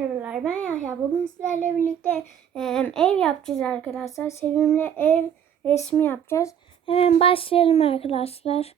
merhabalar ben Yahya. Bugün sizlerle birlikte e, ev yapacağız arkadaşlar. Sevimli ev resmi yapacağız. Hemen başlayalım arkadaşlar.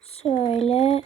Şöyle.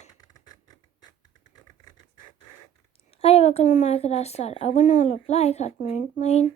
Hadi bakalım arkadaşlar. Abone olup like atmayı unutmayın.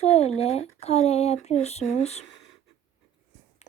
Şöyle kare yapıyorsunuz.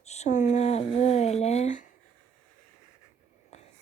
Sonra böyle.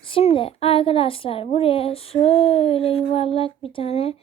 Şimdi arkadaşlar buraya şöyle yuvarlak bir tane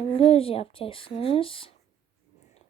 göz yapacaksınız.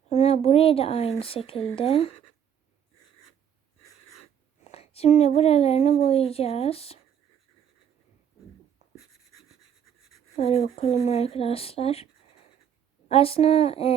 Sonra buraya da aynı şekilde. Şimdi buralarını boyayacağız. Hadi bakalım arkadaşlar. Aslında e,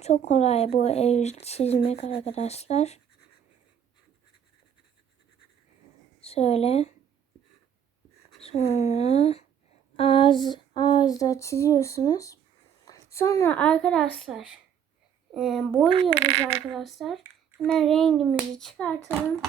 çok kolay bu ev çizmek arkadaşlar. Şöyle. Sonra ağız ağızda çiziyorsunuz. Sonra arkadaşlar e, boyuyoruz arkadaşlar. Hemen rengimizi çıkartalım.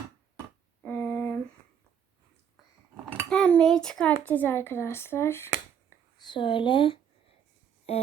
E, pembeyi çıkartacağız arkadaşlar. Şöyle e,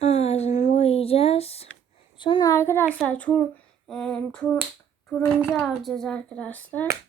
ağzını boyayacağız. Sonra arkadaşlar tur, e, tur, turuncu alacağız arkadaşlar.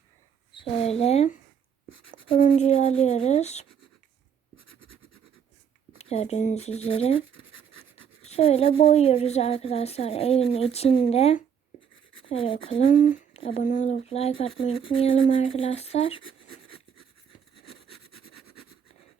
Şöyle. Turuncuyu alıyoruz. Gördüğünüz üzere. Şöyle boyuyoruz arkadaşlar evin içinde. Hadi bakalım. Abone olup like atmayı unutmayalım arkadaşlar.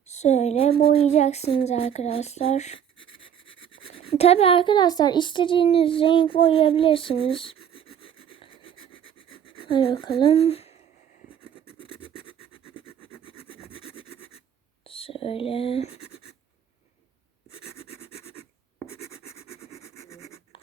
Şöyle boyayacaksınız arkadaşlar. Tabi arkadaşlar istediğiniz renk boyayabilirsiniz. Hadi bakalım. Şöyle.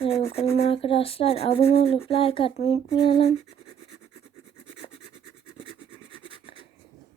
Hadi bakalım arkadaşlar. Abone olup like atmayı unutmayalım.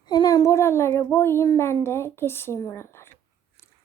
Hemen buraları boyayayım ben de keseyim buraları.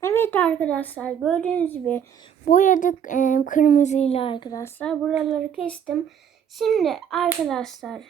Evet arkadaşlar gördüğünüz gibi boyadık e, kırmızıyla arkadaşlar. Buraları kestim. Şimdi arkadaşlar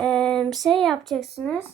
e, şey yapacaksınız.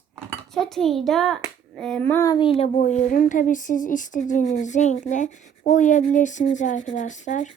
Çatıyı da e, maviyle boyuyorum. Tabi siz istediğiniz renkle boyayabilirsiniz arkadaşlar.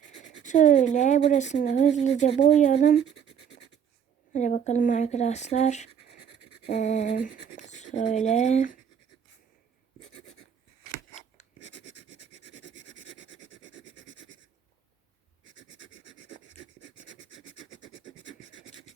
Şöyle burasını hızlıca boyayalım. Hadi bakalım arkadaşlar. Ee, şöyle.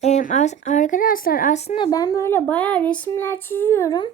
Ee, arkadaşlar aslında ben böyle bayağı resimler çiziyorum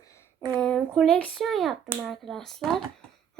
e, koleksiyon yaptım arkadaşlar.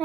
E,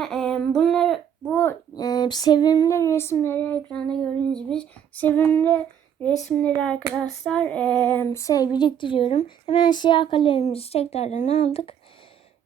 bunlar bu e, sevimli resimleri ekranda gördüğünüz gibi sevimli resimleri arkadaşlar e, şey biriktiriyorum. Hemen siyah kalemimizi tekrardan aldık.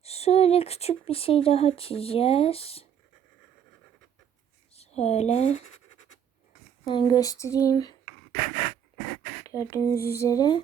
Şöyle küçük bir şey daha çizeceğiz. Şöyle. Ben göstereyim. Gördüğünüz üzere.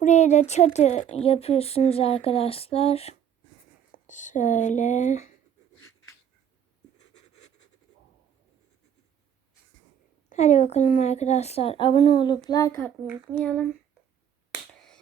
Buraya da çatı yapıyorsunuz arkadaşlar. Şöyle. Hadi bakalım arkadaşlar. Abone olup like atmayı unutmayalım.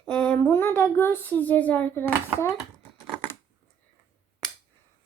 Ee, buna da göz çizeceğiz arkadaşlar.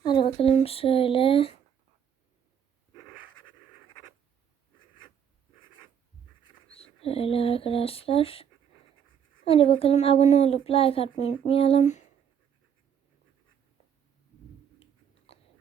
Hadi bakalım şöyle. Şöyle arkadaşlar. Hadi bakalım abone olup like atmayı unutmayalım.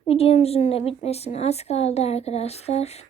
Videomuzun da bitmesine az kaldı arkadaşlar.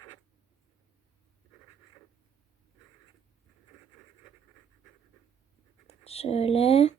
Şöyle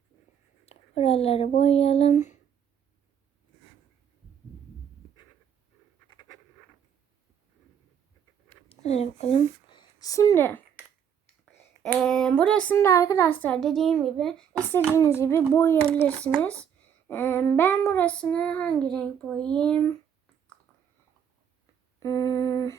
buraları boyayalım. Hadi bakalım. Şimdi ee, burasını da arkadaşlar dediğim gibi istediğiniz gibi boyayabilirsiniz. Ee, ben burasını hangi renk boyayayım? Hmm,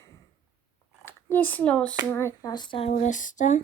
yeşil olsun arkadaşlar burası da.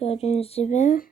Gördüğünüz gibi.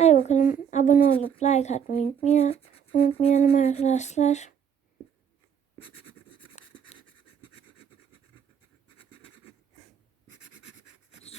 Hadi bakalım abone olup like atmayı unutmayalım, unutmayalım arkadaşlar.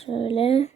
Şöyle.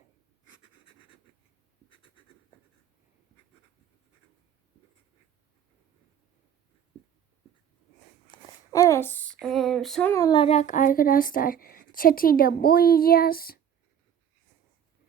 Evet, e, son olarak arkadaşlar çatıyı da boyayacağız.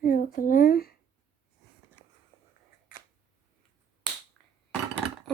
Hadi bakalım.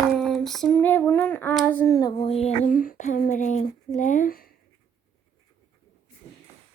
E, şimdi bunun ağzını da boyayalım pembe renkle.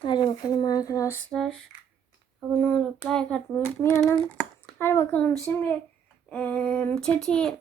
Hadi bakalım arkadaşlar. Abone olup like atmayı unutmayalım. Hadi bakalım şimdi e, çatıyı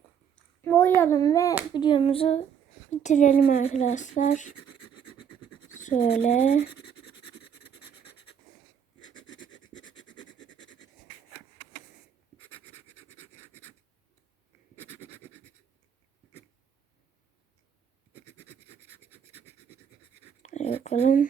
boyayalım ve videomuzu bitirelim arkadaşlar. Şöyle. Bakalım.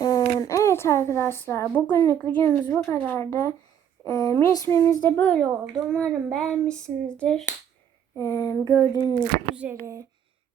Ee, evet arkadaşlar bugünlük videomuz bu kadardı. Ee, resmimiz de böyle oldu. Umarım beğenmişsinizdir. Ee, gördüğünüz üzere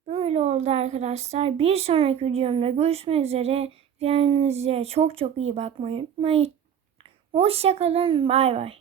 böyle oldu arkadaşlar. Bir sonraki videomda görüşmek üzere. Kendinize çok çok iyi bakmayı unutmayın. Hoşçakalın. Bay bay.